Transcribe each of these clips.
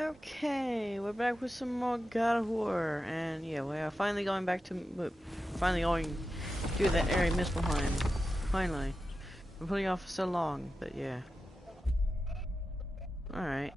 Okay, we're back with some more God of War, and yeah, we are finally going back to, finally going to that area Muspelheim. Finally. Been putting off for so long, but yeah. Alright.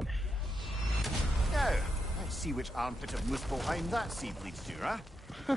Now, let's see which armpit of Muspelheim that seed leads to, huh?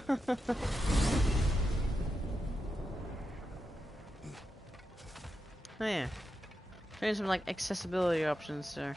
oh yeah. There's some like accessibility options there.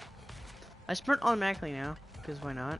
I sprint automatically now, because why not?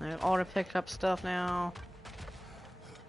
I auto picked up stuff now.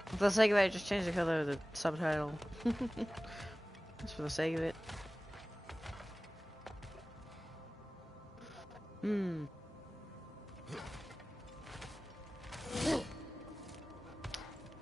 For the sake of it, I just changed the color of the subtitle. just for the sake of it. Hmm.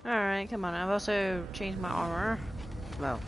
Alright, come on. I've also changed my armor. Well,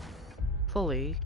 fully.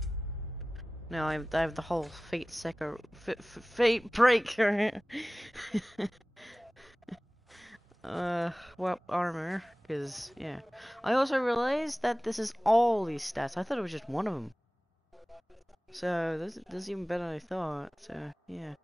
Now I have, I have the whole fate secker, fate breaker. uh, well, armor, because yeah. I also realized that this is all these stats. I thought it was just one of them. So this, this is even better than I thought. So yeah.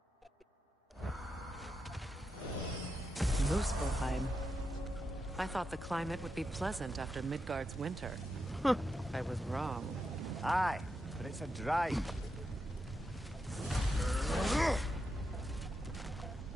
Muspelheim. I thought the climate would be pleasant after Midgard's winter. I was wrong. Aye, but it's a drive.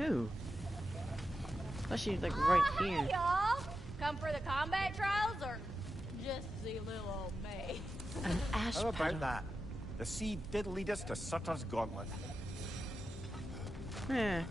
Ooh. Especially like right oh, here. Hey, y'all! Come for the combat trials or just see little old me? An ash How about petal. that? The seed did lead us to Sutter's Gauntlet. Yeah.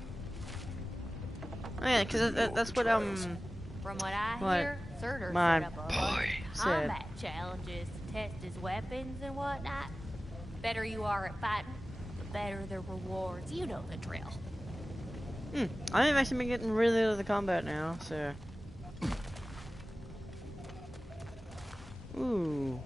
Oh yeah, because that, that's what um. From what I What hear, Surtur my set up a boy said. combat challenges to test his weapons and whatnot. Better you are at fighting, the better the rewards. You know the drill. Hmm. I've actually been getting really into the combat now, so. Ooh.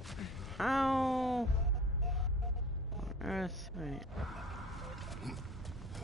How? On earth? Wait.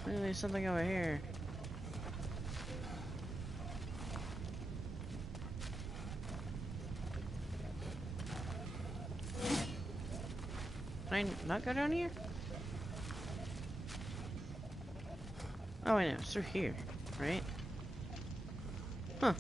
There's something over here. Can I not go down here? Oh, I know. It's through here, right? Huh.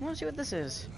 I want to see what this is.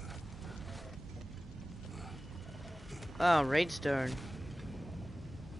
Oh, Raidstone.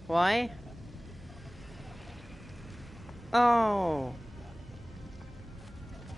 Why? Oh.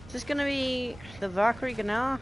Is this gonna be the Valkyrie Gná?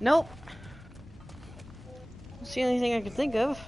Nope. That's the only thing I can think of.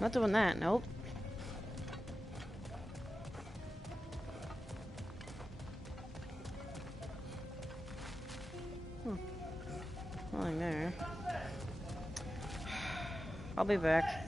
Not doing that, nope. Hmm. Nothing there. I'll be back.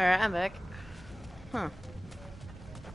Alright, I'm back. Huh.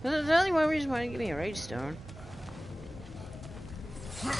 There's only one reason why you give me a rage stone. Huh,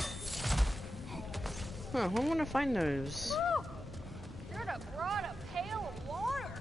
I want to find those. Woo! Should brought a pail of water.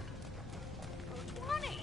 For 20.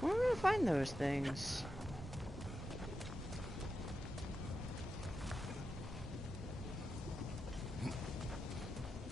Where am I gonna find those things?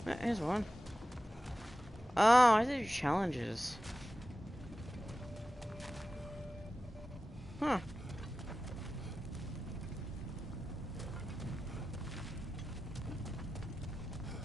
There's one. Oh, I did challenges. Huh.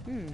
Hmm.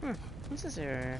Hmm. What's this area?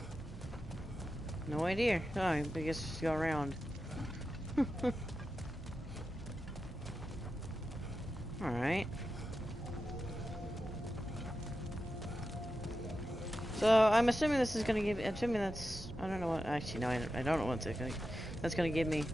No idea. Oh, I guess just go around. I'm assuming this is gonna give- I'm assuming that's- I don't know what- actually, no, I don't, I don't know what's gonna- that's gonna give me.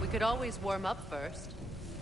We could always warm up first.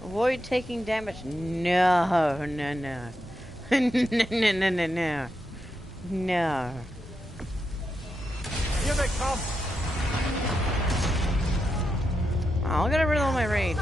Avoid taking damage. No, no, no. no, no, no, no, no. No. Here they come! Oh, I'll get rid of all my rage.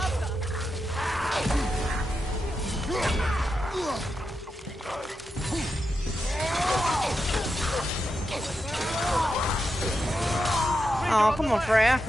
Oh, come on, Freya.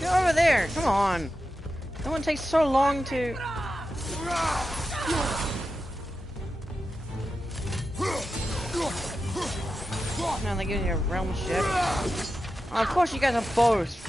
Get over there. Come on. That one takes so long to... Now they're giving you a realm ship. Oh, of course you guys are both.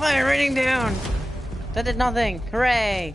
Fire raining down. That did nothing. Hooray.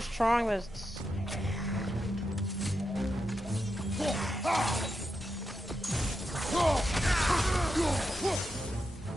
So strong, but it's...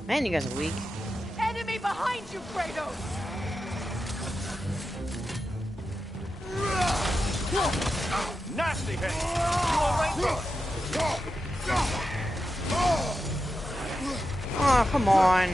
Man, you guys are weak. Enemy behind you, Kratos! Nasty hit! You alright? Oh, come on.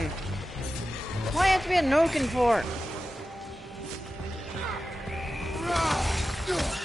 Why have to be a Noken for? Ah!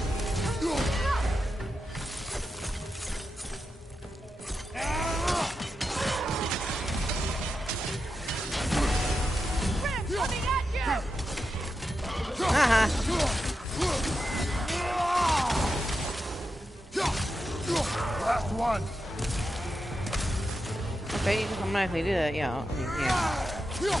Automatically do that, yeah. I mean, yeah.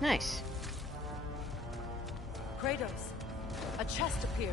Nice. Kratos, a chest appeared.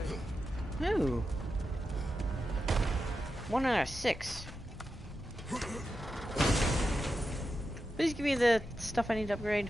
Ooh. One out of six. Please give me the stuff I need to upgrade.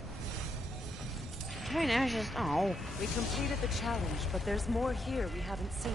Now, just oh. We completed the challenge, but there's more here we haven't seen.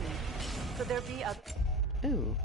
Could there be a... Ooh.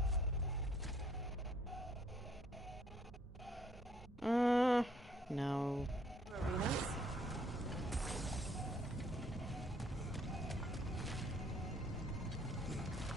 Uh, no. arenas?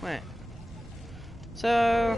Wait. So,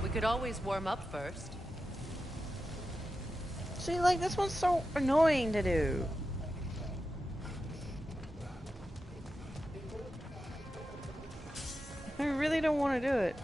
We could always warm up first. see, like this one's so annoying to do. I really don't want to do it.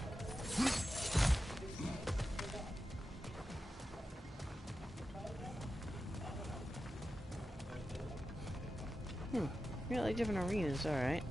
Hmm. Like different arenas, alright.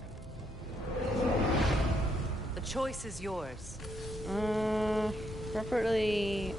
The choice is yours. Uh, rapidly.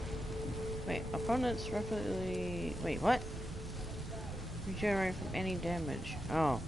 Wait, opponents rapidly. Wait, what? Regenerate from any damage. Oh.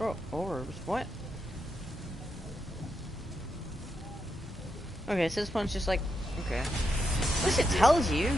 Oh, orbs. What? Okay, so this one's just like. Okay. At least it tells you.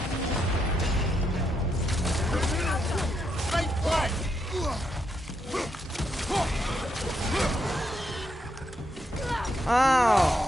Oh.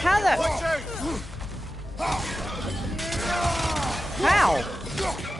How the? How?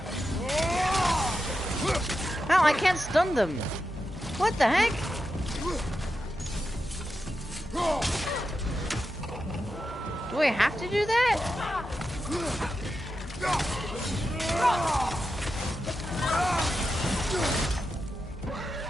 How? I can't stun them. What the heck? Do I have to do that?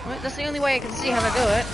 Well, that's the only way I can see how to do it.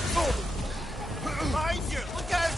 Behind you! Look out!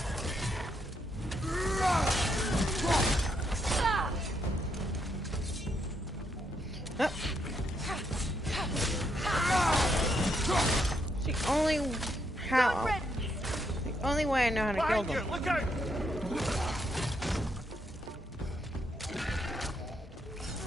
Oh. The only how. The only way I know how to Behind kill them. You, look out!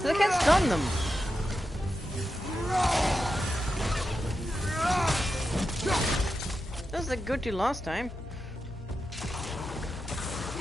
Look at stun them. That was a good deal last time.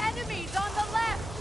Enemies on the left.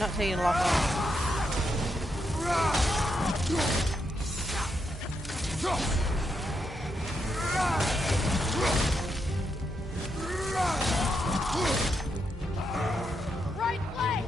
Not tell you lock on. Right flank!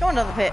Go into the pit.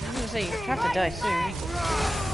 I'm gonna say you have to die soon.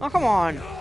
Oh come on.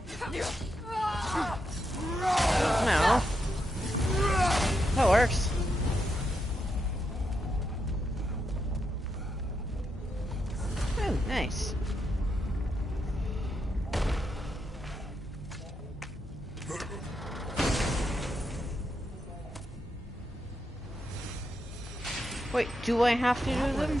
Do I have to do them?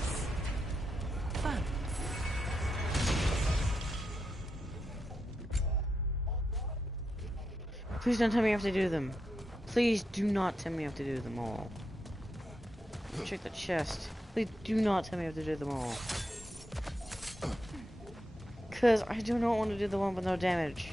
Please don't tell me I have to do them. Please do not tell me I have to do them all. Check the chest. Please do not tell me I have to do them all. Cause I do not want to do the one with no damage.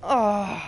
Oh.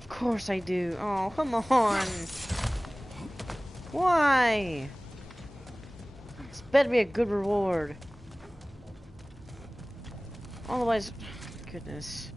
Of course I do. Oh, come on. Why? This better be a good reward. Otherwise, goodness.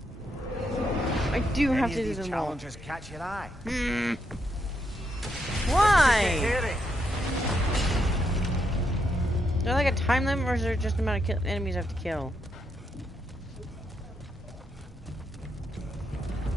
I do have to do these them all. challenges catch your eye? Hmm. Why? Is there like a time limit, or is there just the amount of kill enemies I have to kill?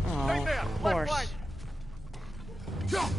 Oh, of course. flank.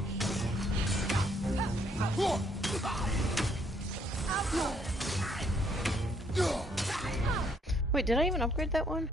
Wait, did I even upgrade that one?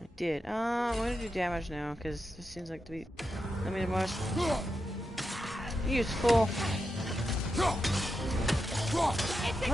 I did. Uh, I'm gonna do damage now, because this seems like to be let me most useful. Not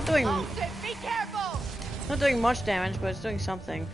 doing-! Not doing much damage, but it's doing something.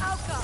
Outcome!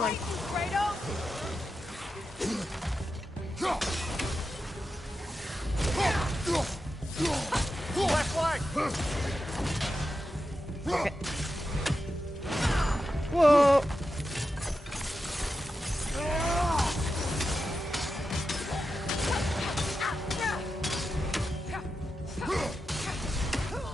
Like,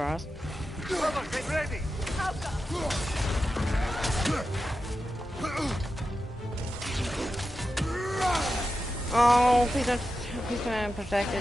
for us. Oh, please don't. He's gonna protect it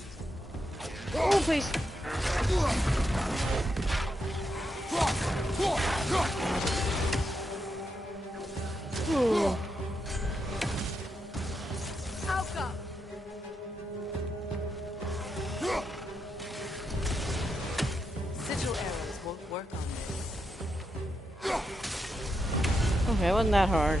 wasn't that hard.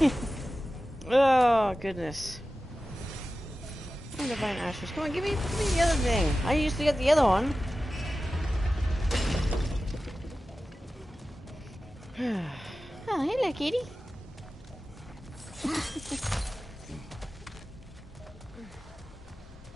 Oh goodness. I'm gonna find ashes. Come on, give me, give me the other thing. I used to get the other one. oh, hello, kitty.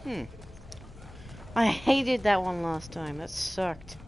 hmm. I hated that one last time. That sucked.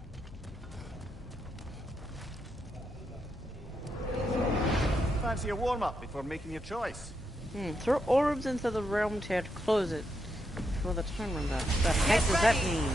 Fancy a warm-up before making your choice. Hmm. Throw orbs into the realm tear to close it before the time runs out. The heck does that mean?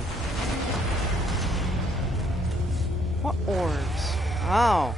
What orbs? Oh.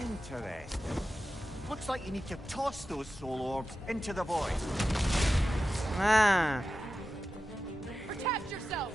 Interesting. Looks like you need to toss those soul orbs into the void. Ah. Protect yourself!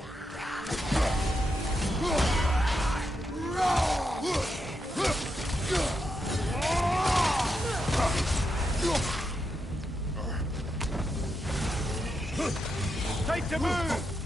Time to move!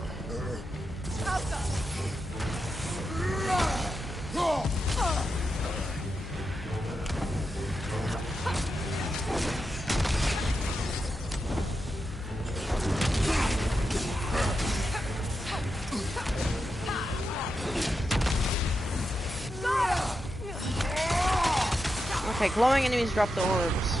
Okay, glowing enemies drop the orbs.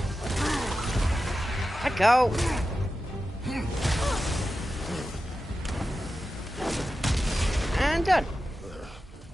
Let go. And done.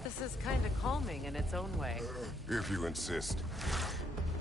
This is kind of calming in its own way. If you insist.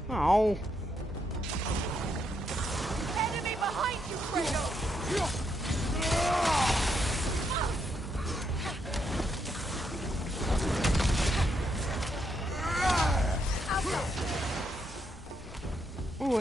Oh.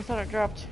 I thought it dropped.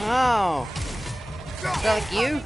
Oh. Is that like you?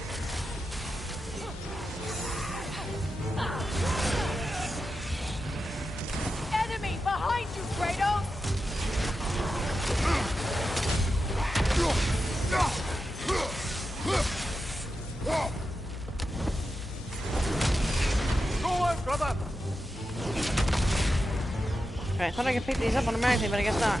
These up automatically,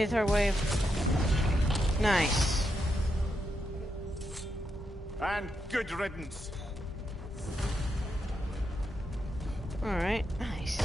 Who's gonna be the third wave? Nice. And good riddance. Alright, nice.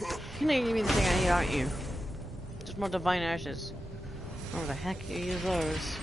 You're gonna give me the thing I need, aren't you? Just more divine ashes. Oh, the heck you use those?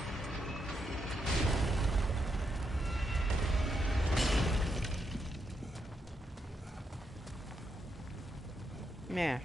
Yeah.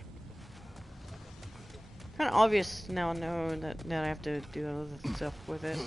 Kind of obvious now. Know that that I have to do other stuff with it.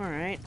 All right.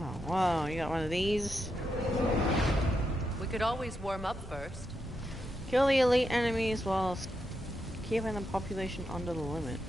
Oh wow! You got one of these. We could always warm up first. Kill the elite enemies while keeping the population under the limit.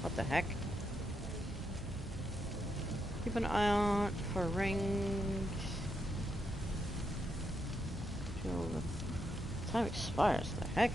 What the heck? Keep an eye out for rings. Time expires. The heck?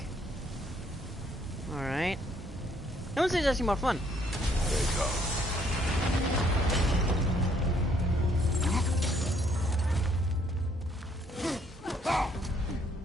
Alright. No one says that's more fun.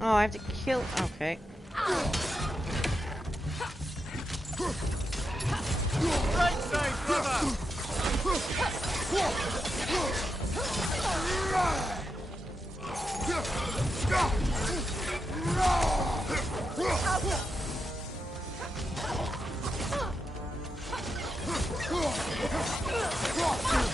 Oh, I have to kill. Okay. Right side!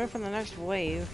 Ready for the next wave.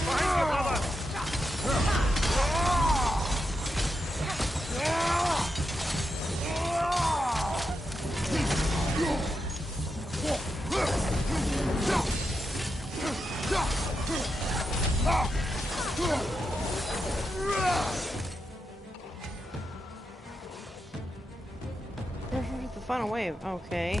Wave. Okay.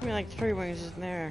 I mean, like three wings in there.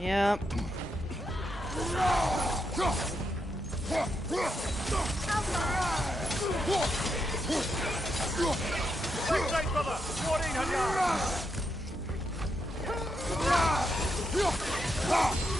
Yep. Right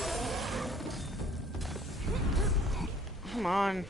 Come on.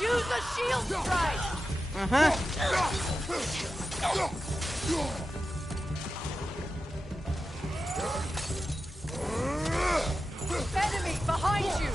Use a shield strike! Uh huh. Enemy behind you!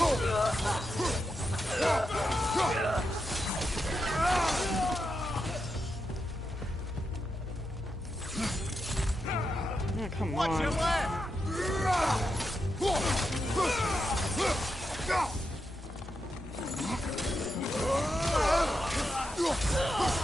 Oh, come Watch. Your way.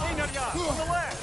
Hey, Nadia, on the left.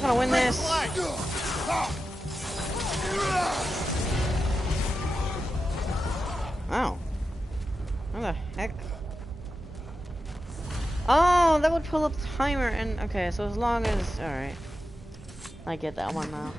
Gonna win this. Oh. What the heck? Oh, that would pull up the timer and okay, so as long as alright. I get that one now.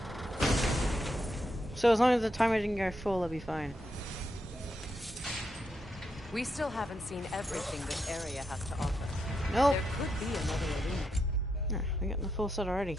So as long as the timer didn't go full, that'd be fine. We still haven't seen everything this area has to offer. Nope. There could be another arena. Yeah, we got the full set already.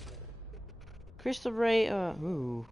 Crystal Ray, uh, ooh.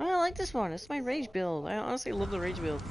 Oh, I like this one. It's my rage build. I honestly love the rage build.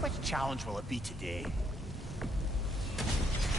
Which challenge will it be today?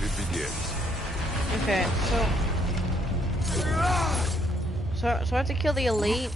It begins. okay, so... So, so I have to kill the elite.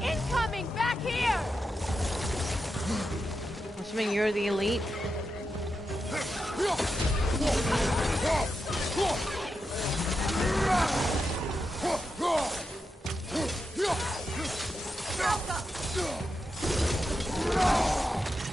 Incoming! Back here! Assuming you're the elite.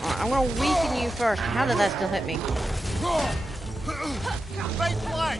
Alright, I'm gonna weaken you first. How did that still hit me? Right!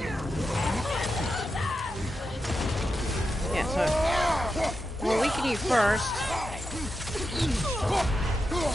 Yeah, so... I'm gonna weaken you first.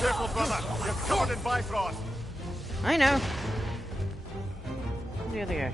Careful, brother. You're covered in Bifrost. I know. The other guy.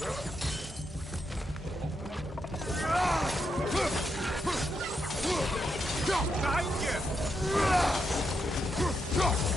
You! Behind you! Go!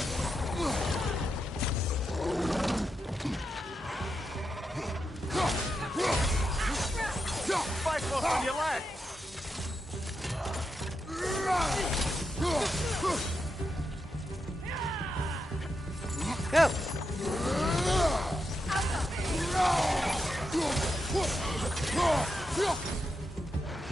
Bifrost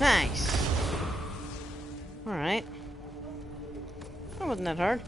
Nice. Alright. That wasn't that hard.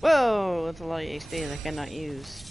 Whoa, that's a lot of XP that I cannot use.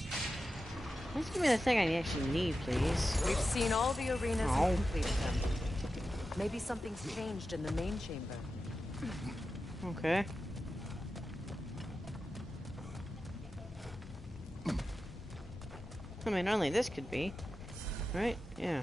Please give me the thing I actually need, please. We've seen all the arenas Ow. and completed them. Maybe something's changed in the main chamber. Okay. I mean, only this could be. Right? Yeah.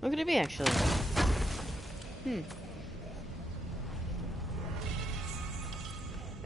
What could it be, actually? Hmm.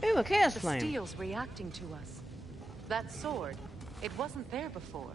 Ooh, a chaos The flame. steel's reacting to us. That sword, it wasn't there before.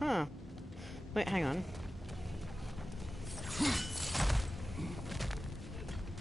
Huh. Wait, hang on.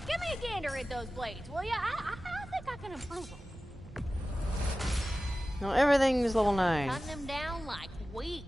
Give me a gander at those blades, will ya? I, I, I think I can improve them. No, everything's level 9. Cut them down like wheat.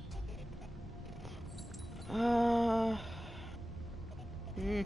Uh. Hmm.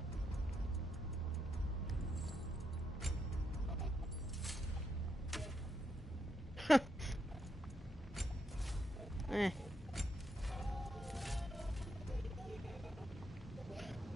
Eh.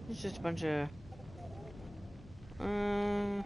It's just a bunch of. Uh.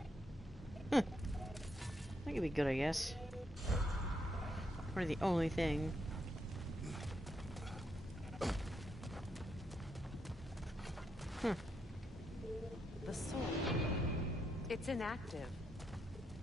Huh. That could be good, I guess. Or the only thing. The sword. It's inactive.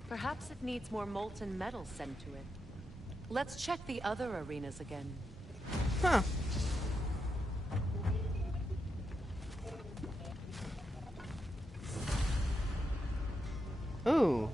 Perhaps it needs more molten metal sent to it. Let's check the other arenas again. Huh. Ooh.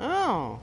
Oh.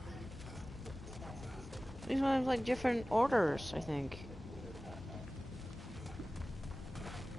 These ones have like different orders, I think.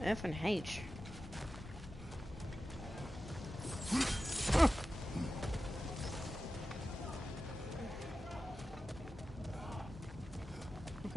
F and H.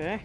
Okay.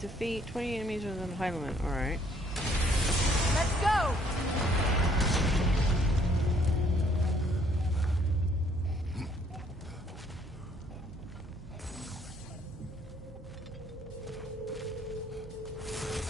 Defeat 20 enemies within the height limit. Alright. Let's go!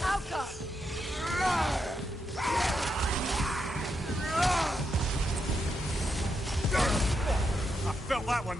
Alka!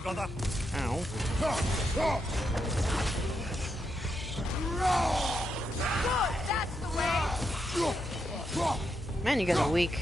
Brother. Ow. Good, that's the way! Man, you guys are weak.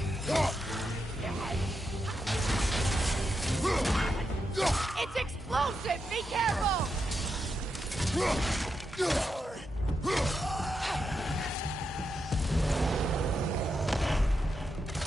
It's explosive! Be careful!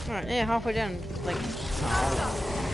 Alright, yeah, halfway down. Like, there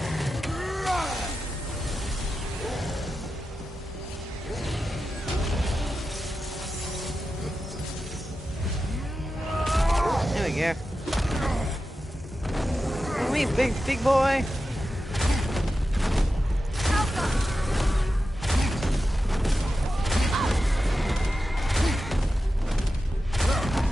big, big boy.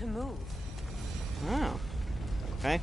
To move. Oh. Okay.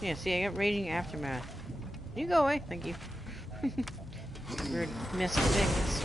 yeah, see, I got Raging Aftermath. You go away, thank you. Weird missed things.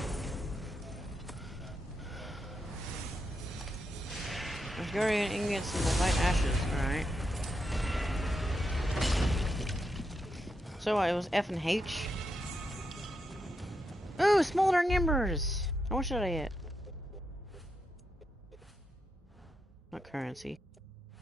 Asgardian ingots and the white ashes, alright. So uh, it was F and H. Ooh, smoldering embers! How much did I get? Not currency.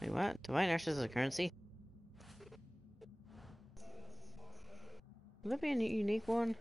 Wait, what? Divine Ashes is a currency? Would that be a unique one?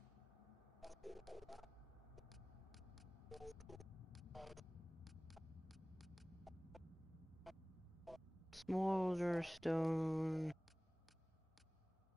Smolder stone.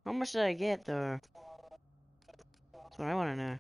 How much did I get though? That's what I want to know.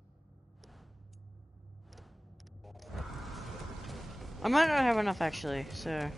I might not have enough actually, so.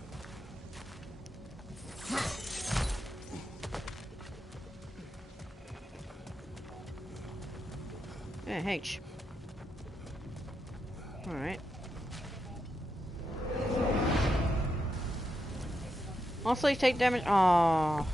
Yeah, H. Alright. Also, take damage. Oh.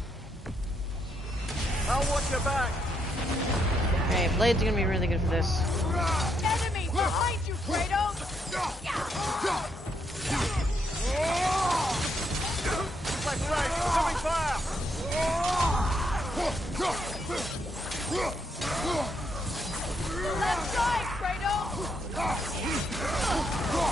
I'll watch your back. Okay, Blade's are gonna be really good for this.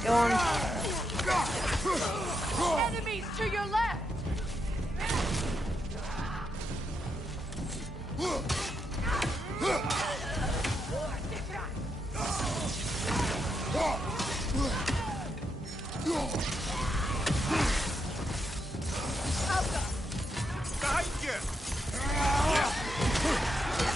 Keep going. Enemies to your left!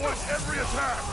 Watch every attack!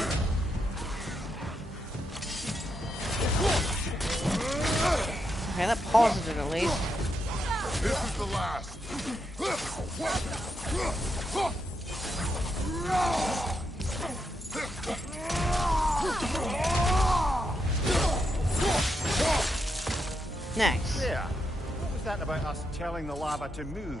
About telling the lava to move?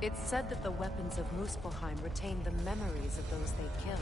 It's said that the weapons of Muspelheim retain the memories of those they killed,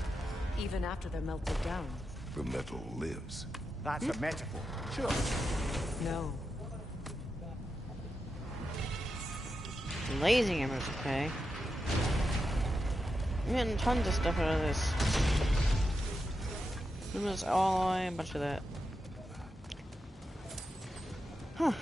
even after they're melted down. The metal lives. That's a metaphor. Sure. No. Lazy hammers, okay. I'm getting tons of stuff out of this. There's all a bunch of that. Huh.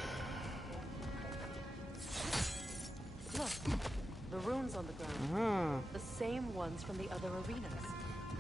Same ones from the other arenas.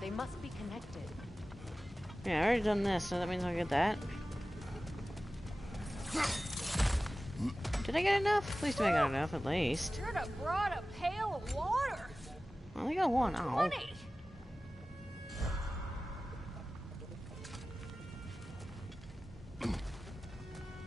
They must be connected. Yeah, I already done this, so that means I'll get that. Did I get enough? At least I got enough, at least. Should have brought a pail of water! I only got one. Oh. Money!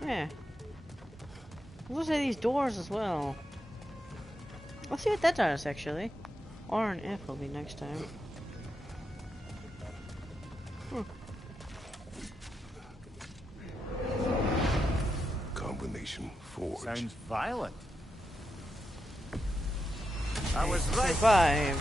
Yeah. Let's say these doors as well. Let's see what that does, actually. R and F will be next time. Hmm. Combination forge. Sounds violent. I was right. Survive.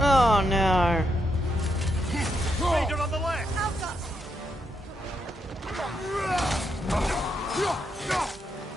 Oh no. Raider on the left!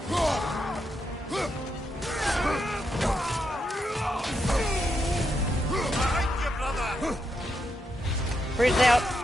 Behind Freeze out.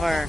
her.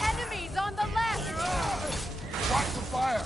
Enemies on the left. Watch the fire.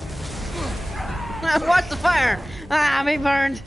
Watch the fire. Ah, I'm burned.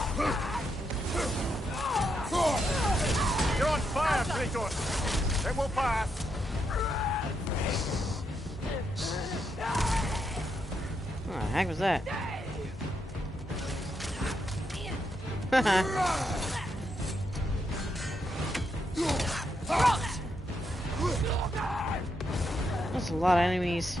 That's a lot of enemies.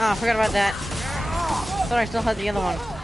Oh, I forgot about that. Thought I still had the other one.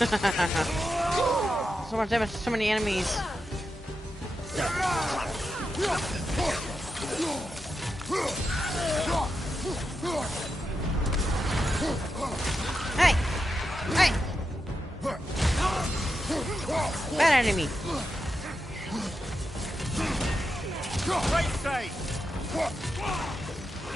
so much damage, so many enemies.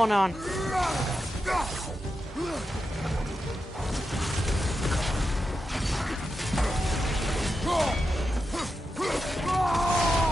Going on.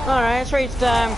Alright, it's race time.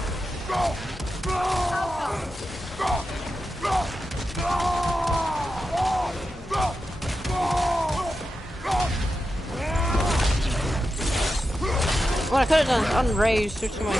Well, I could have done unraised, switch to my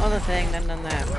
other thing, then done that.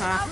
Alright.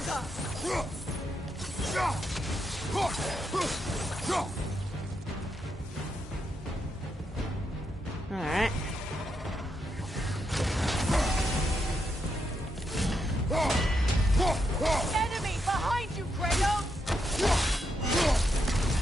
Enemy behind you, Kratos!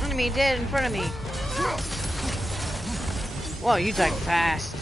Enemy dead in front of me. Whoa, you died fast.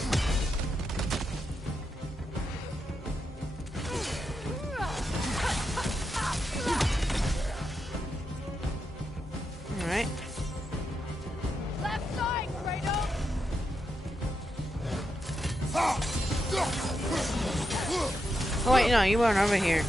Over here.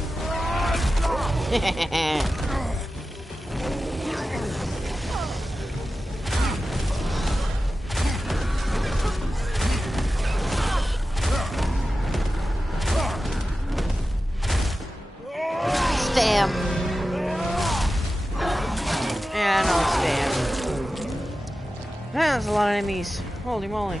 Moly.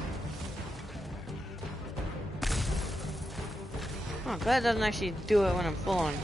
Oh, it doesn't actually do it when I'm full. On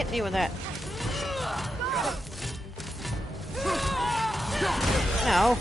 Hit me with that. No.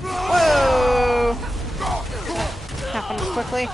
Whoa! Happens quickly.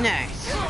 Nice.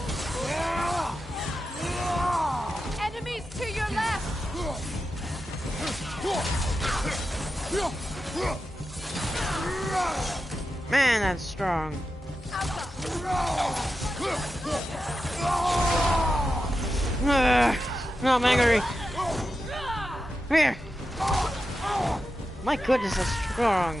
Goodness, that's strong.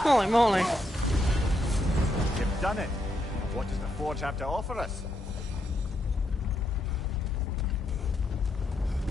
Holy moly. You've done it. What does the Forge have to offer us?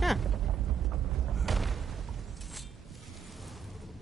Huh.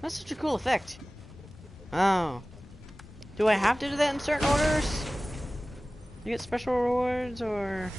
That's such a cool effect. Oh. Do I have to do that in certain orders? You get special rewards or...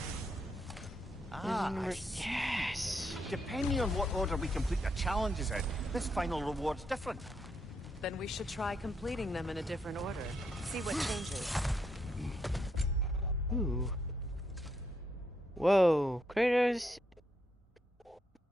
Ah, I Number- see. Yes. Depending on what order we complete the challenges in, this final reward's different. Then we should try completing them in a different order. See what changes. Ooh. Whoa. Kratos.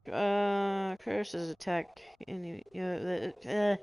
Uh, Kratos' attack. Any, uh, uh,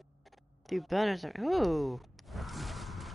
do bonus. Ooh.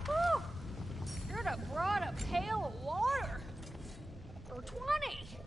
Whew. Should have brought a pail of water. For 20.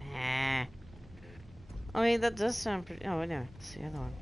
Nah. I mean, that does sound pretty. Oh, no. It's the other one.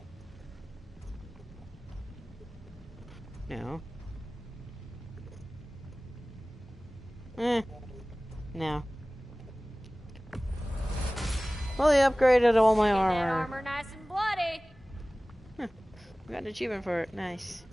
No. Eh. No. Fully upgraded all my armor. armor nice and bloody. Got an achievement for it. Nice.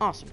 Awesome.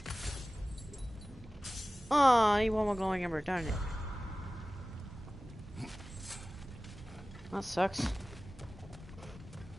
Oh, one more glowing ember, darn it. That sucks.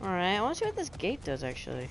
Alright, I wanna see what this gate does actually.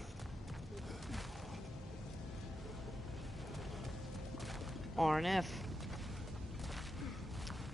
RNF.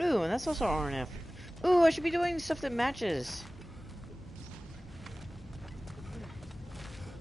Ooh, and that's also RNF. Ooh, I should be doing stuff that matches.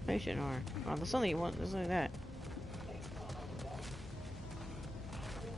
Patient R. Oh, there's only one. There's only that.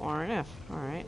RNF. All right.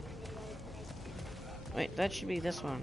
Wait, that should be this one.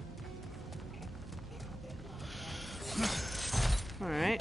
All right.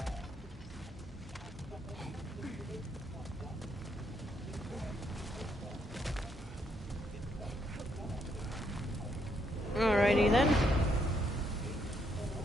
Alrighty then.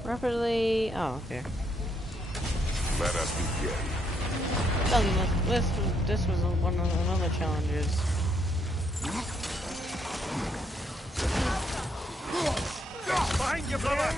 Rapidly. Oh, okay. Let us begin. This this was one of another challenges. Behind brother!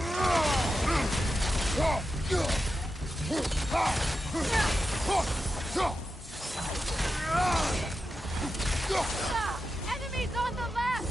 Enemies on the left!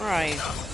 Right.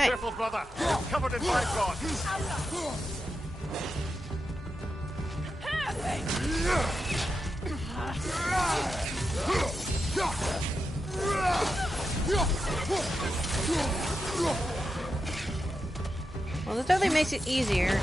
Hey. Careful, brother! Covered in my god! Well, this definitely makes it easier.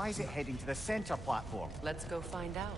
Why is it heading to the center platform? Let's go find out.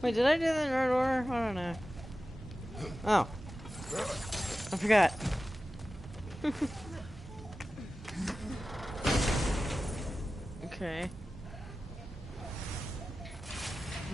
Wait, did I do that in right order? I don't know. Oh. I forgot. okay.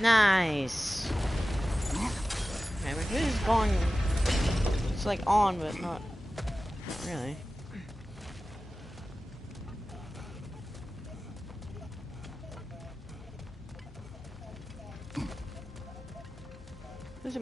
Nice. Okay, my computer's going. It's like on, but not, not really.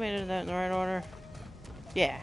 Who's made it that in the right order? Yeah.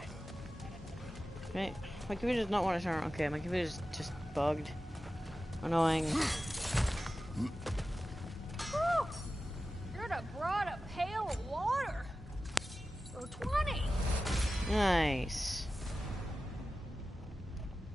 Right. My computer does not want to turn on. Okay, my computer's just just bugged. Annoying. Whew! You'd have brought a pail of water. For 20. Nice.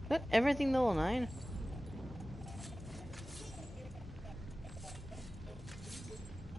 Is that everything level 9?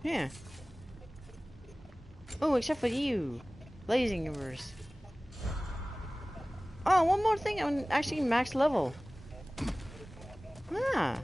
Yeah. Oh, except for you. Blazing Universe. Oh, one more thing. I'm actually max level. Ah.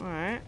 Alright.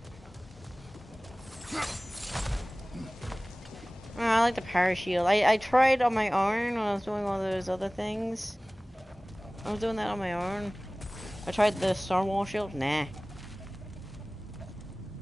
Oh, I like the parashield. I, I tried on my own when I was doing all those other things. I was doing that on my own. I tried the Stonewall shield. Nah.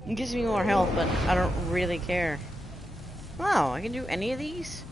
It gives me more health, but I don't really care. Wow, I can do any of these?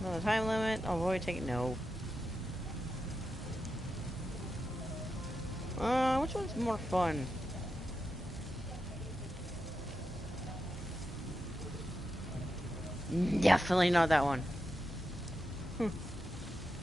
Another time limit. I'll avoid taking. No. Uh, which one's more fun? Definitely not that one. Hmm.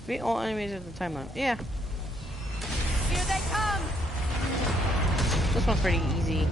Beat all enemies at the time limit. Yeah, Here they come! this one's pretty easy.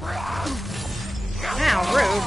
Kauka! Ow, rude.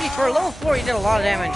Gee, for a level 4, you did a lot of damage.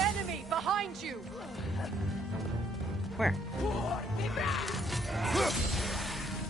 Enemy behind you! Where?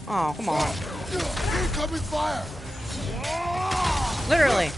Oh, come on. Incoming fire! Literally.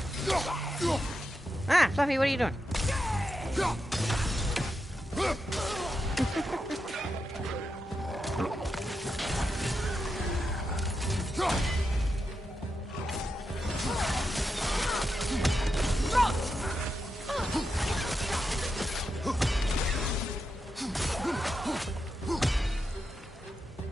Ah, Fluffy, what are you doing?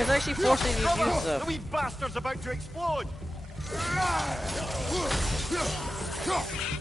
It's actually forcing you to do Cover! The wee bastard's about to explode!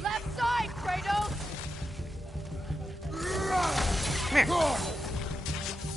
Left side, Kratos! Come here.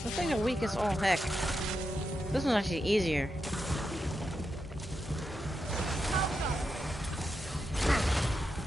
This thing are weak as all heck. This one's actually easier.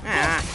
Ah.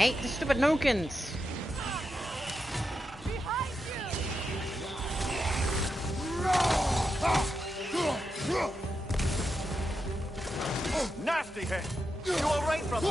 Hate the stupid Nokins. Behind you! Nasty hit! You alright, brother?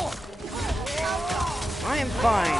I am fine.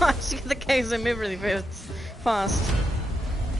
she the and move really fast. Fast.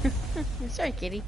Sorry, kitty.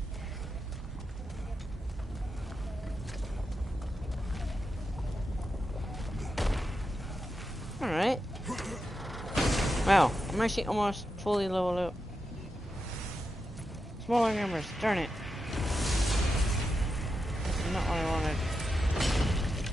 Alright. Wow, I'm actually almost fully leveled up. Smaller numbers, darn it. That's not what I wanted.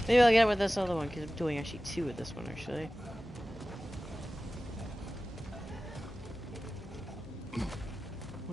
Maybe I'll get it with this other one, because I'm doing actually two with this one, actually.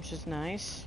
Which is nice.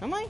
Am I?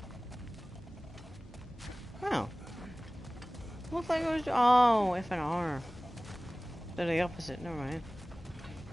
Oh. Looks like it was. Oh, F and R. They're the opposite. Never mind.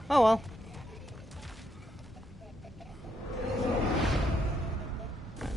Oh well.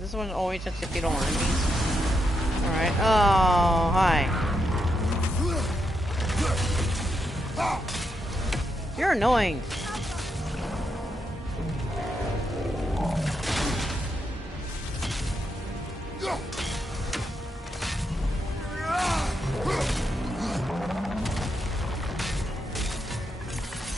This one always has to feed all enemies. Alright. Oh, hi. You're annoying.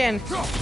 Again.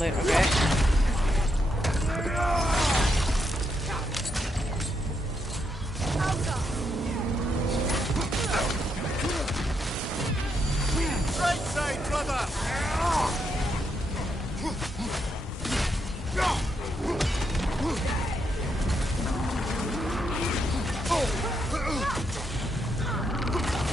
Complete. Okay.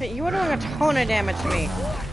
Hey, you were doing a ton of damage to me.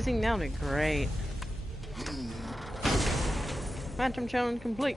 If you give me the thing now, it'd be great. Phantom challenge complete.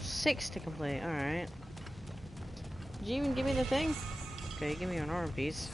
Six to complete, alright. Did you even give me the thing? Okay, give me an armor piece.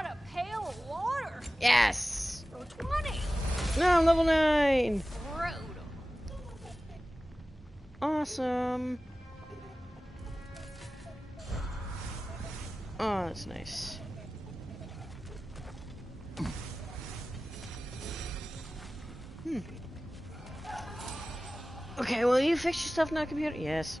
Fix yourself now, computer? Yes.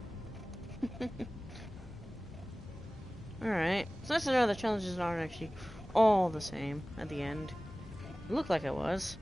Alright. It's nice to know the challenges aren't actually all the same at the end. It looked like it was.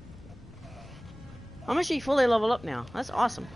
I'm actually fully level up now. That's awesome.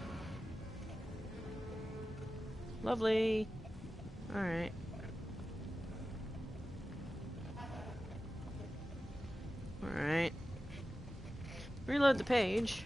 Lovely. Alright. Alright. Reload the page.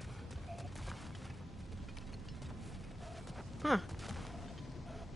Huh.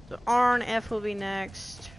So R and F will be next.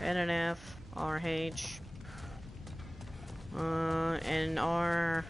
N and F, R, H. Uh, and R.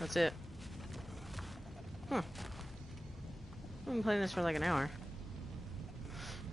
That's it. Huh. I've been playing this for like an hour.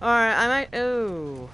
Alright, I might. Oh.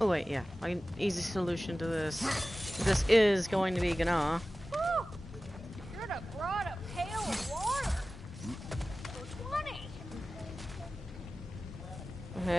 Oh, wait, yeah. I can easy solution to this. This is going to be Gná.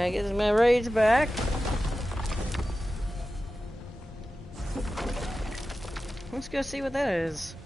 I get my raids back. Let's go see what that is.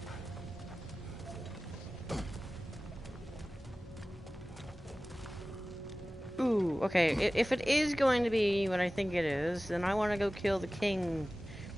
Ooh, okay. If it is going to be what I think it is, then I want to go kill the king,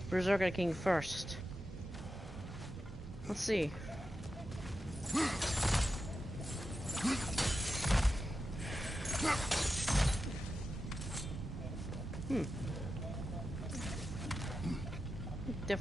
Berserker King first. Let's see.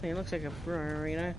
Definitely looks like a brewing arena.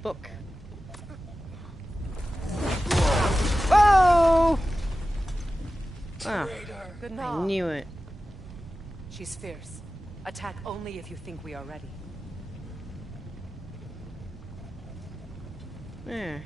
Book. Oh! Ah, Good I knew it. She's fierce. Attack only if you think we are ready. Yeah.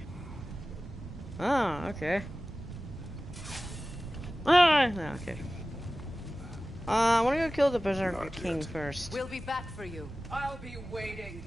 Ah, okay. Ah, no, okay. Uh, I want to go kill the Berserker Not King yet. first. We'll be back for you. I'll be waiting.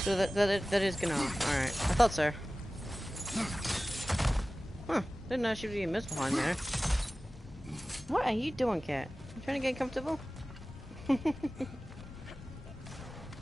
So that that, that is gonna. All right, I thought so. Huh? Didn't know she would be a behind there. What are you doing, cat? You trying to get comfortable?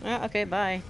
Okay, bye.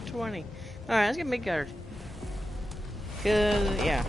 20. 20. Alright, let's get Midgard. Cause, yeah.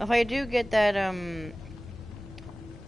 If I do get that, um,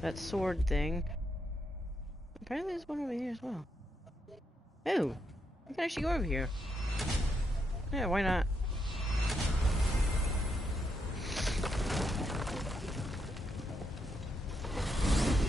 that sword thing. Apparently there's one over here as well. Oh, I can actually go over here. Yeah, why not?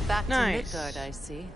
Back Nice. to Midgard, I see.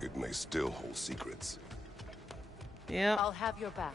It may still hold secrets. Yeah, I'll have your back.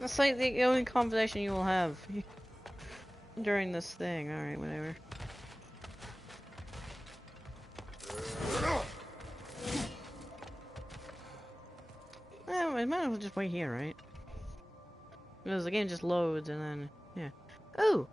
that's like the only conversation you will have during this thing. Alright, whatever. Well, I might as well just wait here, right? Because the game just loads and then, yeah. Oh!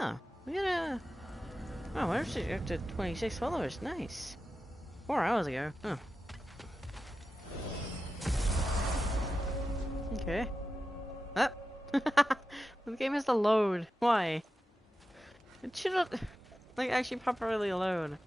Oh, we got a... Oh, we're actually up to 26 followers. Nice. Four hours ago. Huh. Okay. Uh, oh. the game has to load. Why? It should not, like, actually properly load.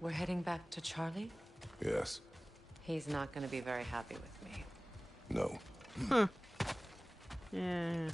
We're heading back to Charlie? Yes. He's not gonna be very happy with me. No. Yeah.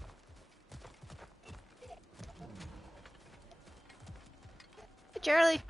Hey, Charlie.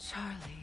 Charlie.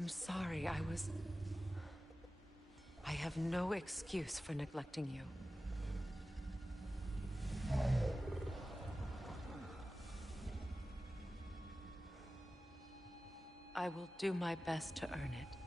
I'm sorry, I was... I have no excuse for neglecting you. I will do my best to earn it.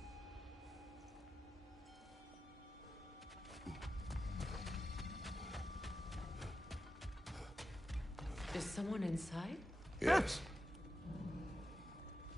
Is someone inside? Yes.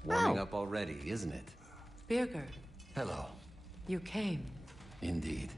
Warming Oh. up already, isn't it? Birger, Hello. you came. Indeed.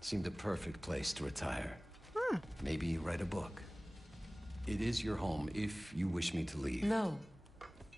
Seemed a perfect place to retire. Hmm. Maybe write a book. It is your home if you wish me to leave. No.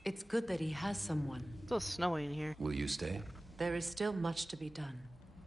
It's good that he has someone. It's a little snowy in here. Will you stay? There is still much to be done.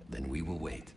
Then we will wait.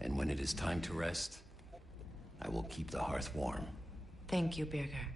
And when it is time to rest, I will keep the hearth warm. Thank you, Birger.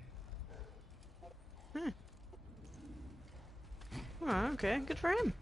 Oh, okay. Good for him.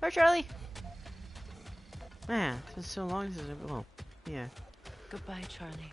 Bye, Charlie. Man, it's been so long since I've... Well, yeah. Goodbye, Charlie.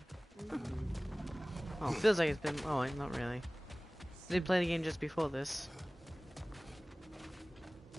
Oh, feels like it's been... Oh, not really. I did play the game just before this.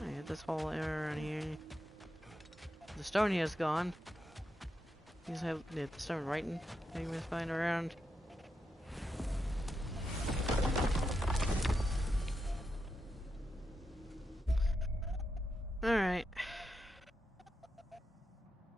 Oh, had this whole area around here. The stone here's gone. You just have yeah, the stone writing. You can find around. Alright.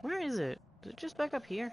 Where is it? Is it just back up here?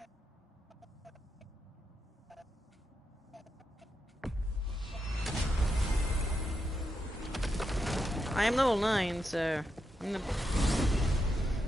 I am level 9, so I'm the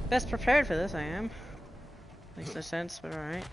best prepared for this, I am. Makes no sense, but alright.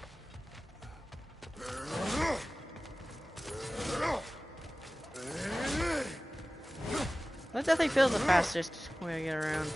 That definitely feels the fastest way I get around.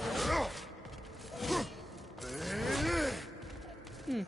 Hmm.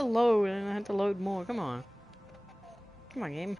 To load and I had to load more. Come on. Come on, game.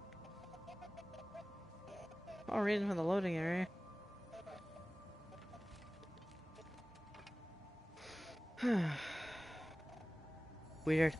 All reason for the loading area. Weird.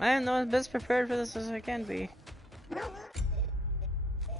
I am the best prepared for this as I can be.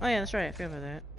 Oh yeah, that's right, I forgot about that.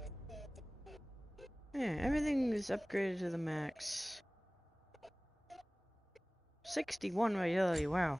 Yeah, everything is upgraded to the max. 61 mobility, wow.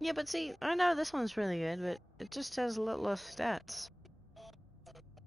Yeah, but see, I know this one's really good, but it just has a lot less stats.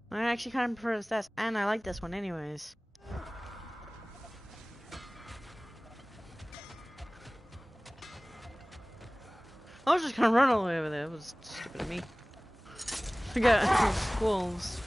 I actually kind of prefer the stats, and I like this one anyways. I was just gonna run all the way over there, it was stupid of me. Forget wolves.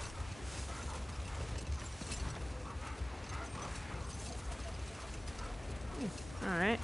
Hmm, alright.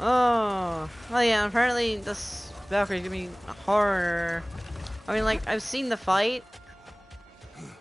Oh, well yeah, apparently this Valkyrie's gonna be harder. I mean, like, I've seen the fight.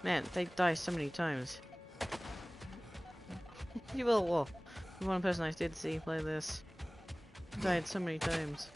Man, they die so many times. you will, well, one person I did see play this died so many times.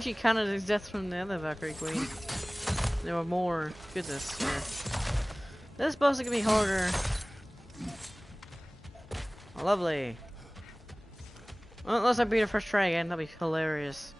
She counted his deaths from the other Valkyrie Queen. There were more. Goodness, yeah. This boss is supposed to be harder. Oh, lovely. Well, unless I beat her first try again, that'd be hilarious.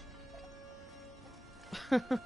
that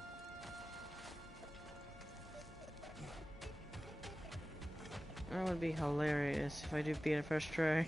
would be hilarious if I do beat her first try.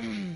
Hmm.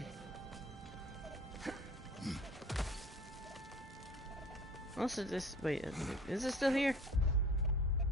Also, this wait, is it still here?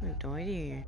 I have no idea.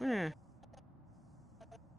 Yeah.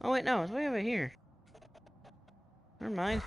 Oh wait, no, it's way over here. Never mind.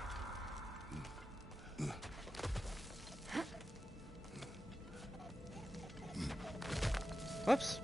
Whoops.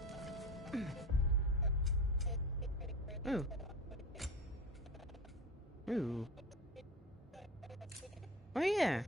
Ooh. Ooh. Oh yeah.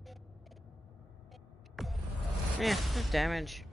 Yeah, there's damage.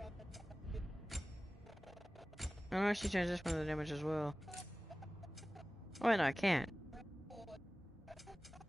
I will actually change this one to damage as well. Oh wait, no, I can't.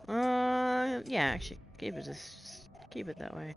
Uh, yeah, actually, keep it this, keep it that way.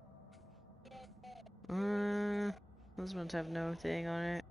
Uh, those ones have no thing on it.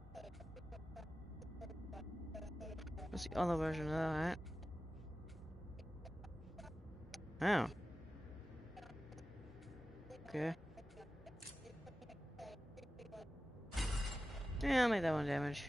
What's the other version of that? Oh. Okay. Yeah, I'll make that one damage.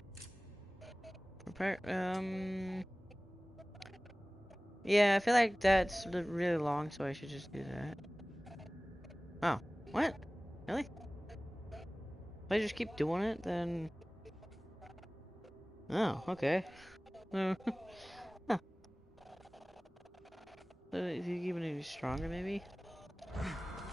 Prepare, um... Yeah, I feel like that's really long, so I should just do that. Oh, what? Really? If I just keep doing it, then... Oh, okay. huh. So is he even stronger, maybe?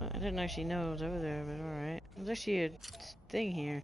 I didn't actually know it was over there, but alright. There's actually a thing here.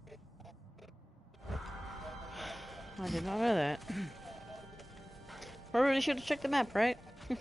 I did not know that. Probably should have checked the map, right?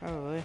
Probably.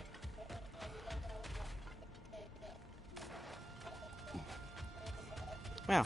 Wow.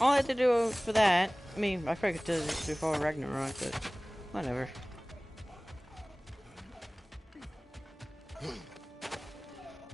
All I had to do for that, I mean, I forgot to do this before Ragnarok, but whatever.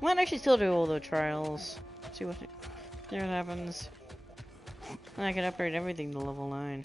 Might actually still do all the trials. See what, see what happens. And I can upgrade everything to level 9.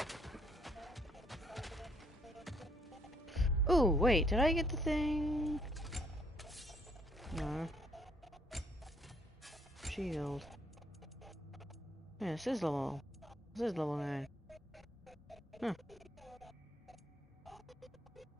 Oh, wait, did I get the thing? No. Shield. Yeah, this is level. This is level 9. Huh.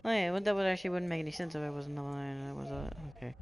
Oh yeah, well, that would actually wouldn't make any sense if it wasn't level 9. That was a... Okay.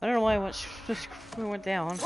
I don't know why I went, I went down.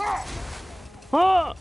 Oh!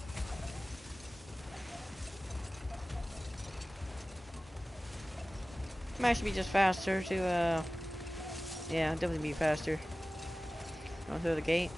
Might actually be just faster to, uh... Yeah, definitely be faster. Going through the gate.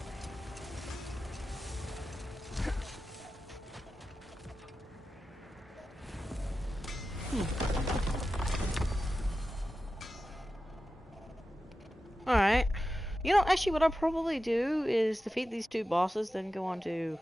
Actually what I'll probably do is defeat these two bosses, then go on to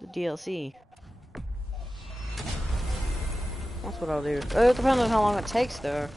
the DLC. That's what I'll do. Uh, It depends on how long it takes, though.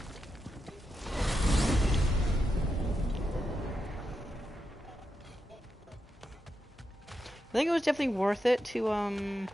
I think it was definitely worth it to, um...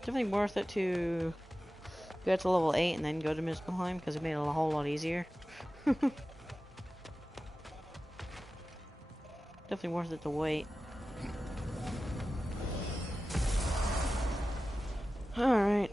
Definitely worth it to get to level 8 and then go to Miss Muspelheim, because it made it a whole lot easier. definitely worth it to wait. Alright.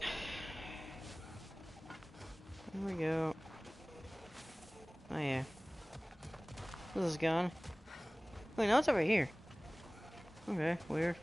Here we go. Oh yeah. This is gone. Wait, no, it's over here. Okay, weird.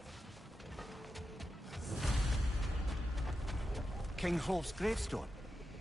King Hrolf's gravestone.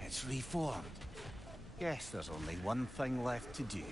It's reformed. Guess there's only one thing left to do.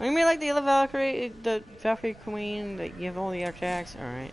Oh, you mean like the other Valkyrie, the Valkyrie Queen that you have all the attacks? Alright.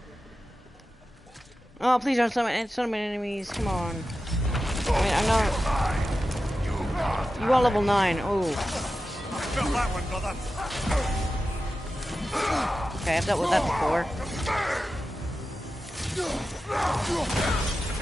Oh, please don't summon, summon enemies, come on. I mean, I'm not... You are level 9, oh. Okay, I've dealt with that before.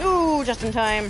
Ooh, just in time.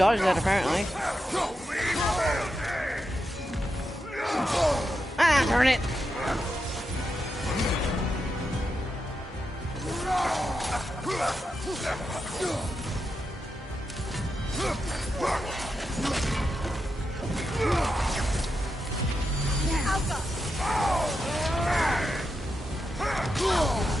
Okay, I can just dodge that apparently. Ah, darn it!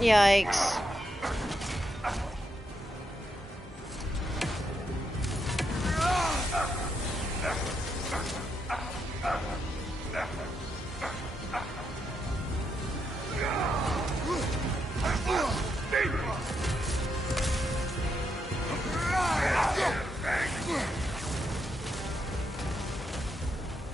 Yikes.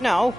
No.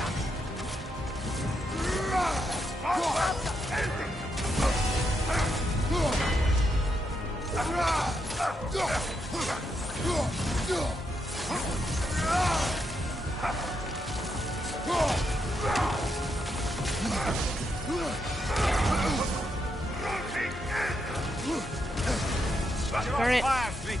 Darn it. It.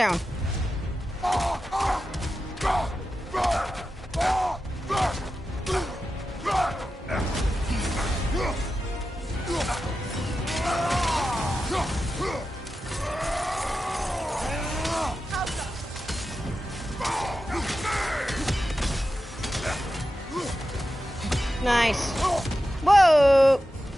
Down.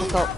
Man, you're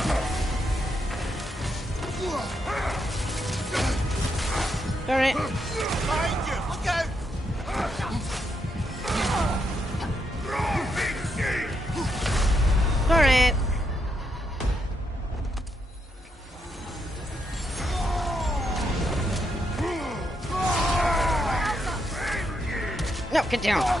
Get down.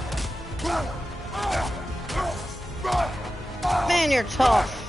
Man, you're tough.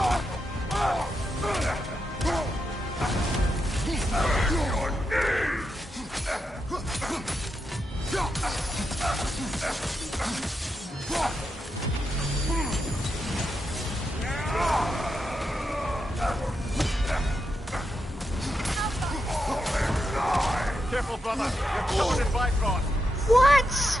Careful, brother. You're covered in Bifrost. What?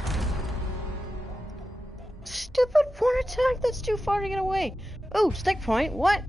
Stupid one attack. That's too far to get away. Oh, stick point. What?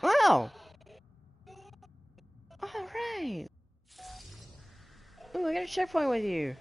Wow. All right. Ooh, I got a checkpoint with you.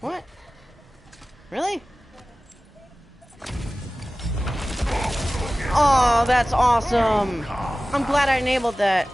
What? Really? Oh, that's awesome. I'm glad I enabled that.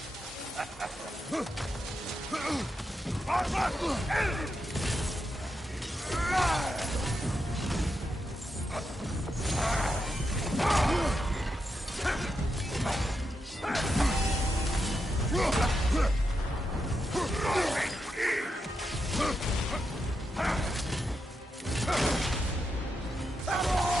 Come on!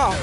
Oh,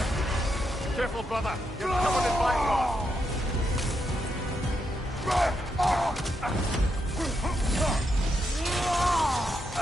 Careful, brother. You're covered in Bifrost.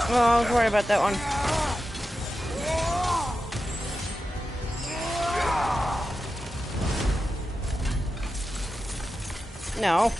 oh, I was worried about that one. No.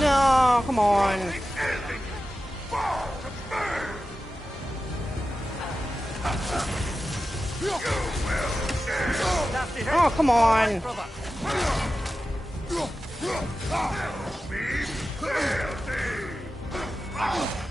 No, come on. Oh, come on.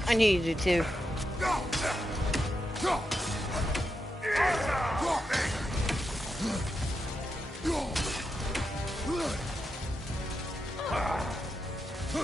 I knew you did too. No.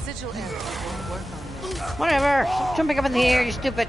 Sigil arrows won't work on this. Whatever. Stop jumping up in the air, you stupid.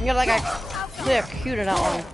You got like a clear cuter that one.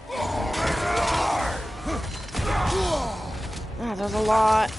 Ah, oh, there's a lot.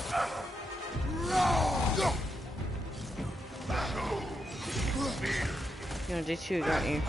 You're gonna do two, don't you?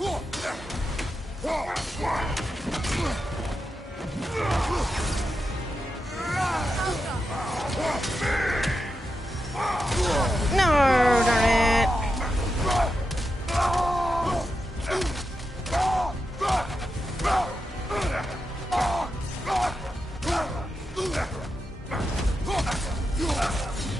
Oh. No, darn it.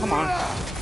Come on.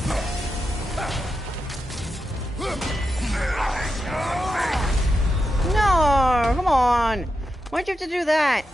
Why'd you have to do that?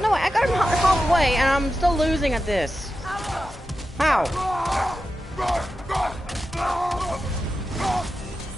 No, I got him halfway and I'm still losing at this. How?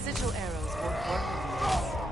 Sigil arrows work.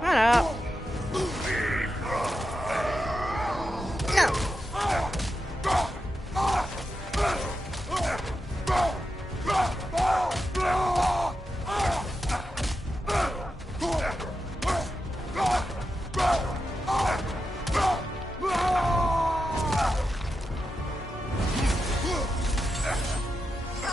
Shut up.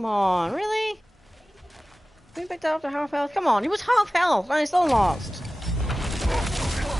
Come on, really? We picked up to half health. Come on, he was half health and I still lost.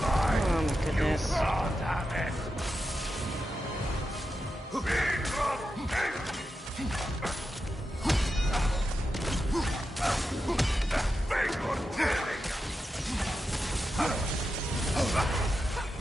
Oh my goodness.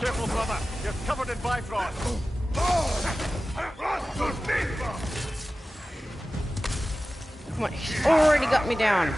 Careful, brother. You're covered in Bifrost. Come on, he's already got me down.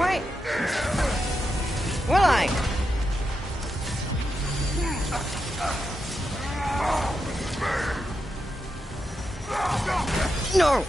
Wait. Will I? No.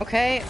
Okay.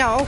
No.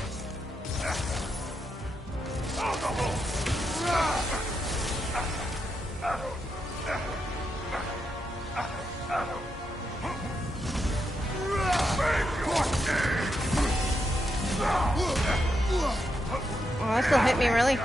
Oh, that still hit me, really?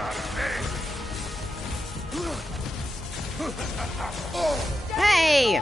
Hey!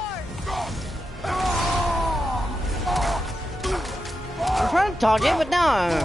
I'm trying to dodge it, but no.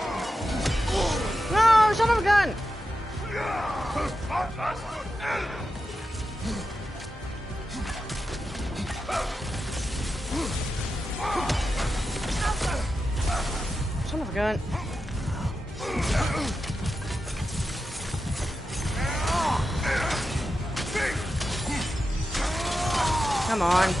Come on.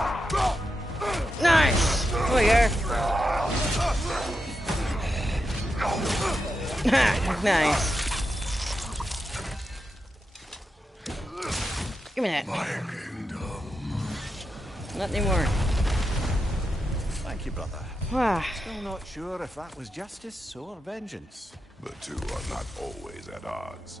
Still not sure if that was justice or vengeance. The two are not always at odds.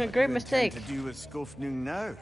A great mistake. to do with Skofnung now?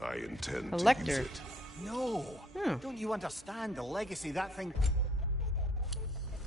I intend A to use it. No. Hmm. Don't you understand the legacy that thing?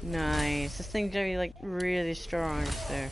Nice. This thing's gonna be like really strong there.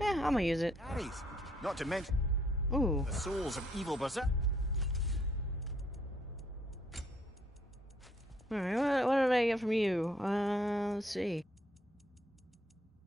Yeah, I'm gonna use it. Not to mention Ooh. the souls of evil berserk. Alright, what, what did I get from you? Uh, let's see.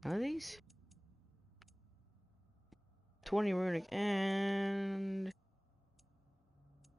None of these? 20 runic and...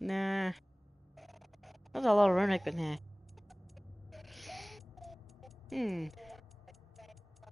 Nah. That's a lot of runic, but nah. Hmm.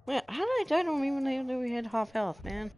Wait, how did I die to him even though we had half health, man?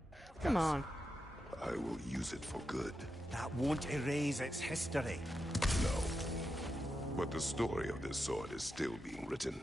Come on. I will use it for good. That won't erase its history. No. But the story of this sword is still being written.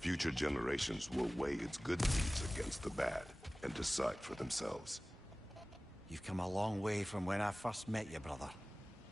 Future generations will weigh its good deeds against the bad and decide for themselves. You've come a long way from when I first met you, brother.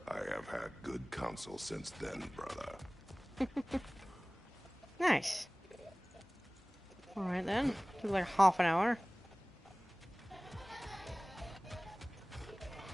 I have had good counsel since then, brother. Nice. Alright then. Took like half an hour.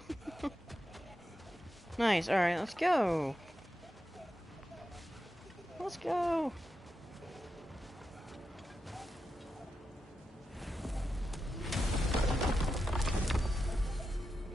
nice, alright, let's go. Let's go.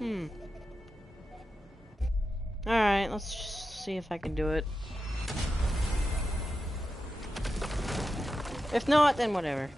Hmm. Alright, let's see if I can do it. If not, then whatever.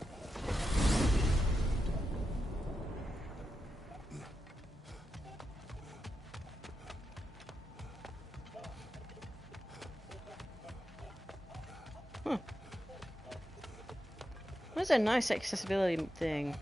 A nice accessibility thing.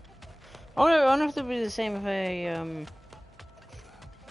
I wonder, I wonder if it'll be the same if I um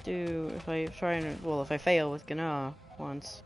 do if I try and well if I fail with Gná once.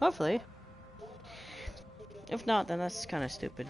Hopefully. If not, then that's kind of stupid.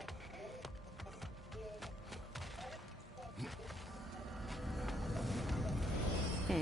Hmm.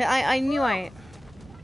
I I knew I.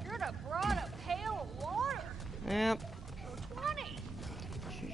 Should have brought a pail of water. Yep. For 20.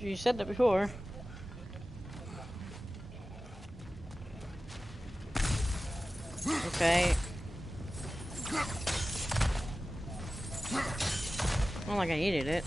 You- You said that before. Okay. Not like I needed it.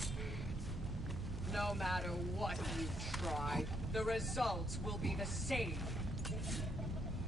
No matter what you try, the results will be the same.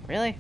Really?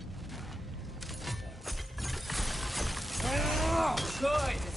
Good.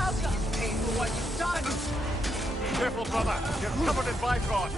I'll see you pay for what you've done. Careful, brother. You're covered in Bifrost.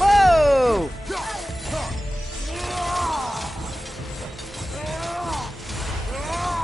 Whoa!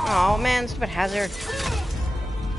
Oh man, stupid hazard.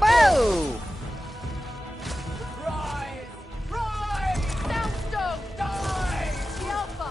Whoa! Rise! Rise! Soundstone, die! The Alpha.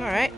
Alright.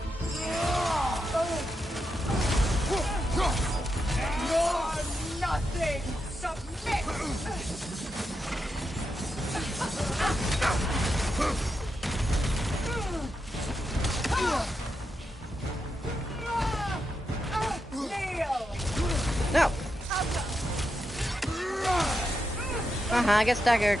I get staggered.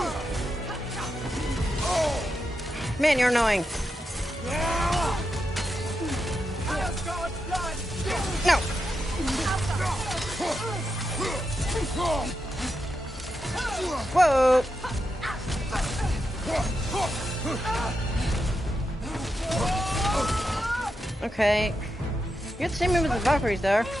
Valkyries there.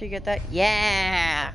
Actually get that. Yeah!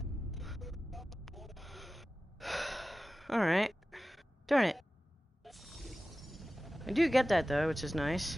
Alright. Darn it. I do get that though, which is nice.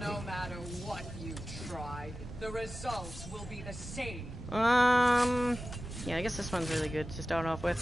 No matter what you try, the results will be the same. Um, yeah, I guess this one's really good to start off with.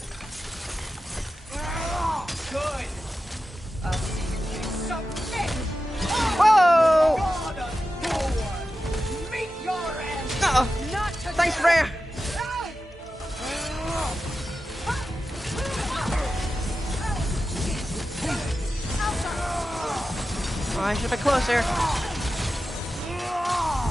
I should be closer.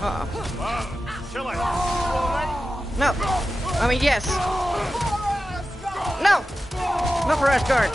Uh oh. No! I mean, yes! No! Not for Asgard!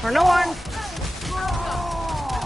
For no one!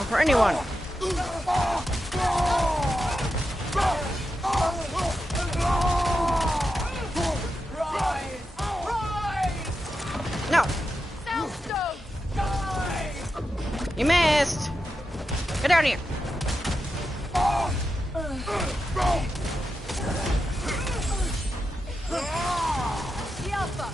Or for anyone!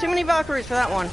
Too many Valkyries for that one.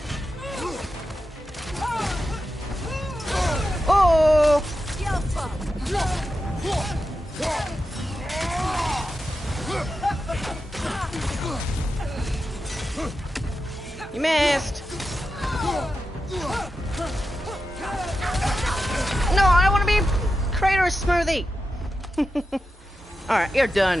you're done.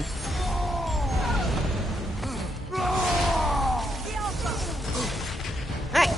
Hey!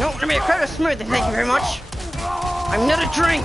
Want to be a Kratos Smoothie, thank you very much. I'm not a drink.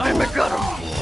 I'm a god of war.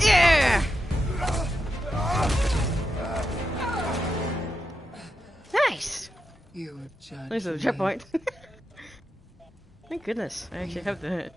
Yeah! Nice! You little me. checkpoint. Thank goodness, I actually have the hit.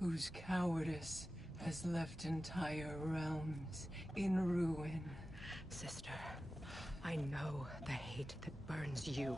whose cowardice has left entire realms in ruin. Sister, I know the hate that burns you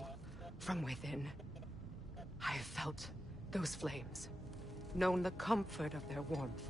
from within. I have felt those flames, known the comfort of their warmth.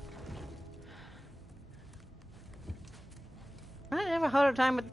I have a harder time with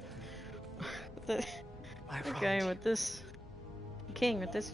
the, the guy with this king with this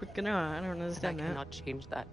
freaking I don't and I understand that. cannot change that.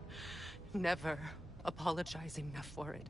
Never apologize enough for it.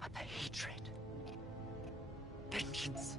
But the hatred, vengeance,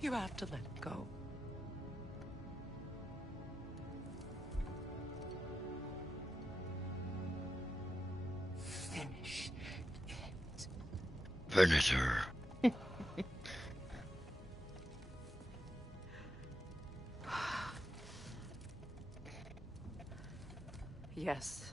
you have to let it go. Finish it. Finish her. Yes,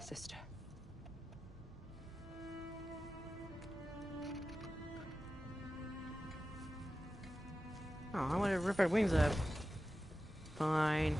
sister. Oh, I want to rip her wings up. Fine.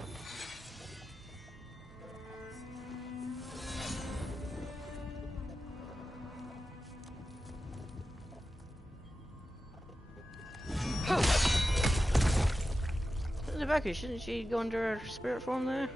Rebecca, shouldn't she go into her spirit form there?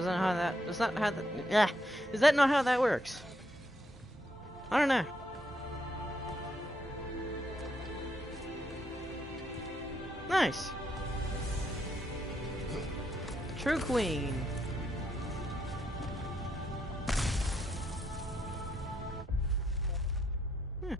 Is that how that? Is that how that? Yeah, is that not how that works? I don't know. Nice. True Queen. Hmm.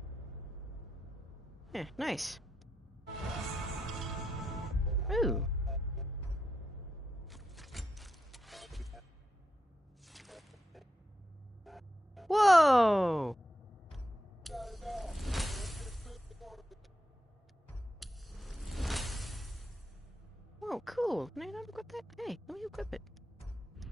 Yeah, nice.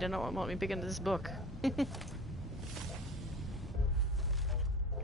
Did not want me big into this book. Can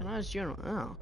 I as general? Oh.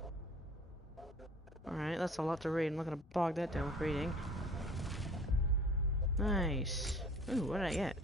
Alright, that's a lot to read. I'm not gonna bog that down with reading. Nice. Ooh, what did I get?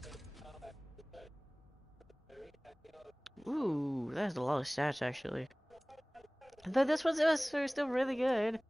Ooh, that's a lot of stats actually. I thought this was still really good.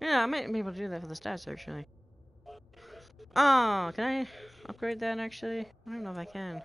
Yeah, I might be able to do that for the stats actually. Oh, can I upgrade that actually? I don't know if I can.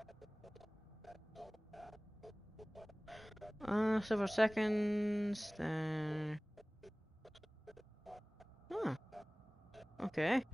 Uh, several seconds, then... Huh. Okay.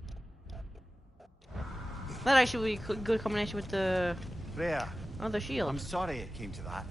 That actually would be a good combination with the Rhea, other shield. I'm sorry it came to that.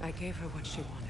I gave her what she wanted.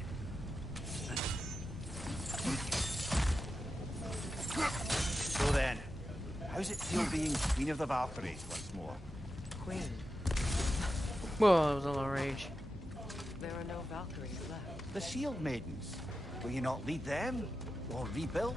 How's it feel being Queen of the Valkyries once more? Queen, Whoa, that was a low rage. there are no Valkyries left. The Shield Maidens. Will you not lead them? Or rebuild?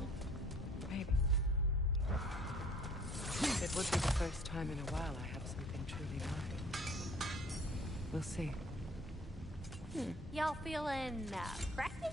Maybe. It would be the first time in a while I have something truly mine. We'll see. Y'all feeling uh, crafty?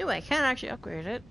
Ooh, I can't actually upgrade it.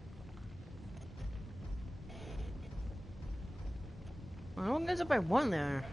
Well, it only goes up by one there.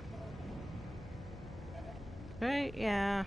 Right, yeah.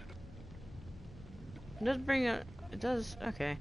It does bring it. It does. Okay.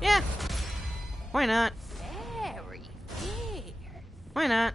Yeah. Why not? Very fierce. Why not?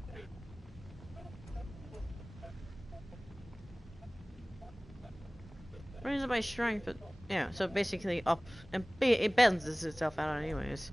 Raise it by strength, but yeah, so basically up and it balances itself out anyways.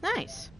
Nice.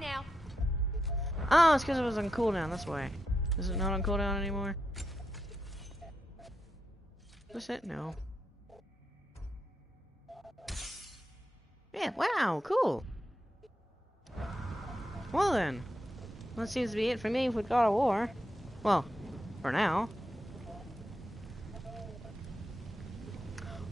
Now. Oh, it's because it was on cooldown, that's why. Is it not on cooldown anymore? Was it? No. Yeah, wow, cool. Well then, that seems to be it for me with God of War. Well, for now.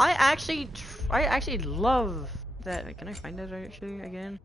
I actually, I actually love that. Can I find that actually again?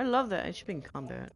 I love that it should be in combat.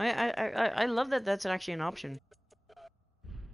I, I, I, I love that that's actually an option.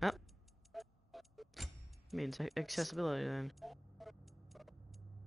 Oh. Means accessibility then.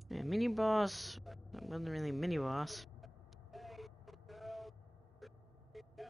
Yeah, mini boss. That wasn't really mini boss.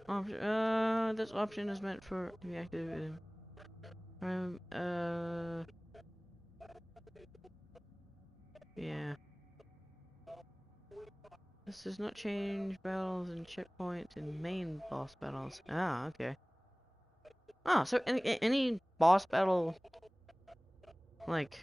Op uh, this option is meant for activated. Um, uh, yeah. This does not change battles and checkpoints in main boss battles. Ah, okay. Ah, so any any boss battle, like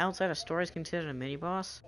outside of story, is considered a mini boss.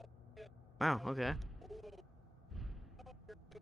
Wow. Okay.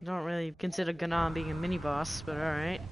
Don't really consider Ganon being a mini boss, but alright.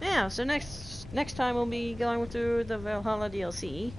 Yeah, so next next time we'll be going through the Valhalla DLC.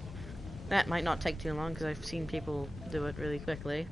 That might not take too long because I've seen people do it really quickly.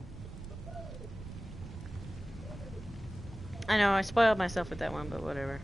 I know, I spoiled myself with that one, but whatever.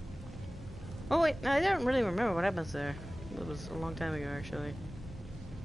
Oh wait, I don't really remember what happens there. It was a long time ago, actually.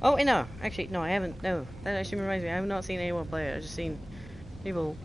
Oh, wait, no. Actually, no, I haven't. No, that actually reminds me. I have not seen anyone play it. I've just seen people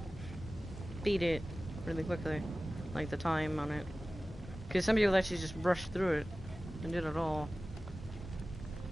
beat it really quickly, like the time on it. Because some people actually just rushed through it and did it all.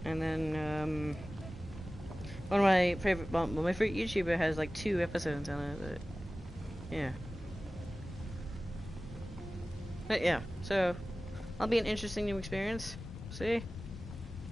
And then, um, one of my favorite, well, my favorite YouTuber has like two episodes on it. But, yeah. But yeah, so that'll be an interesting new experience. See?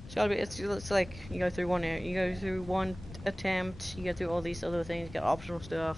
it's gotta it's, it's like you go through one you go through one attempt, you go through all these other things, get optional stuff,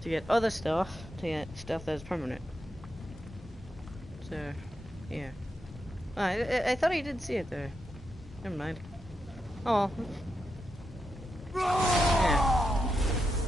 to get other stuff, to get stuff that's permanent. So, yeah. Oh, I, I, thought I did see it there. Never mind. Oh. Yeah.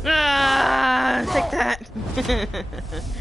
Ah, take that.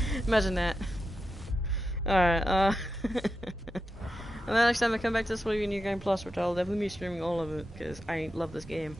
Imagine that. Alright, uh. and then next time I come back to this with New Game Plus, which I'll definitely be streaming all of it, because I love this game.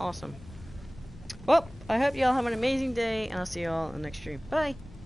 Awesome. Well, I hope y'all have an amazing day, and I'll see y'all in the next stream. Bye!